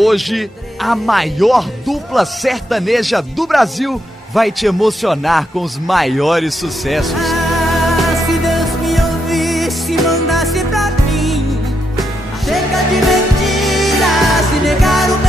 Hoje, a maior dupla sertaneja do Brasil vai te emocionar com os maiores sucessos.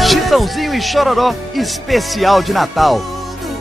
Chitãozinho e Chororó especial de Natal.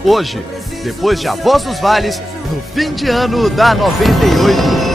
Hoje, depois de A Voz dos Vales, no fim de ano da 98.